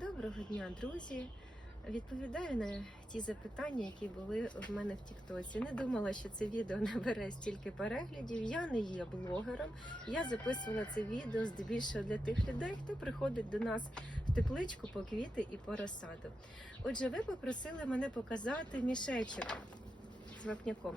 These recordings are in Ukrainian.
Доброго дня, друзі. Відповідаю на ті запитання, які були в мене в Тіктоці. Не думала, що це відео набере стільки переглядів. Я не є блогером. Я записувала це відео здебільшого для тих людей, хто приходить до нас в тепличку по квіти і по розсаду. Отже, ви попросили мене показати мішечок з вапняком.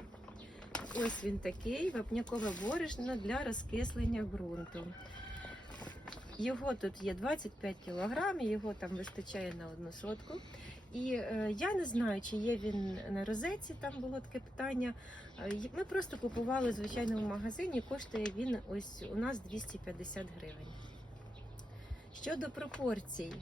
Ось він такий вапнякове борошно для розкислення ґрунту. Його тут є 25 кг, його там вистачає на одну сотку. І е, я не знаю, чи є він на розетці, там було таке питання. Е, Ми просто купували в звичайному магазині, коштує він ось у нас 250 гривень. Щодо пропорцій,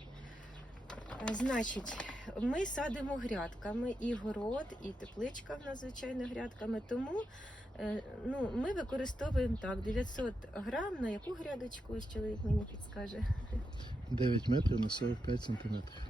е, значить, ми садимо грядками і город, і тепличка в нас звичайно грядками. Тому е, ну, ми використовуємо так 900 грам на яку грядочку, ось чоловік мені підскаже. 9 метрів на 45 сантиметрів.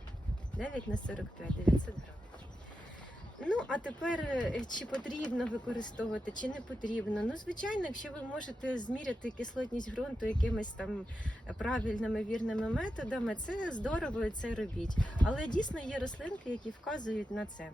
9 на 45, 900 грам. Ну, а тепер е, чи потрібно використовувати, чи не потрібно. Ну, звичайно, якщо ви можете зміряти кислотність ґрунту якимись там правильними вірними методами, це здорово і це робіть. Але дійсно є рослинки, які вказують на це.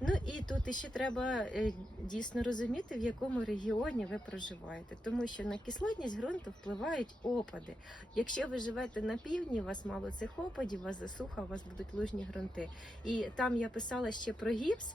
Ну і тут ще треба е, дійсно розуміти, в якому регіоні ви проживаєте, тому що на кислотність ґрунту впливають опади. Якщо ви живете на півдні, у вас мало цих опадів, у вас засуха, у вас будуть лужні ґрунти. І там я писала ще про гіпс,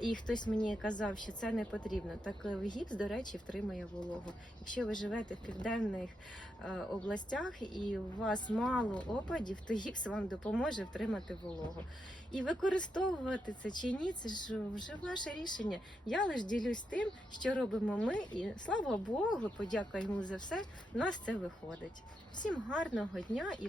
і хтось мені казав, що це не потрібно. Так е, гіпс, до речі, втримує вологу. Якщо ви живете в південних е, областях і у вас мало опадів, то гіпс вам допоможе втримати вологу. І використовувати це чи ні, це ж вже ваше рішення. Я лише ділюсь тим, що робимо ми, і слава Богу, подяка йому за все. У нас це виходить. Всім гарного дня і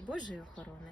Божої охорони.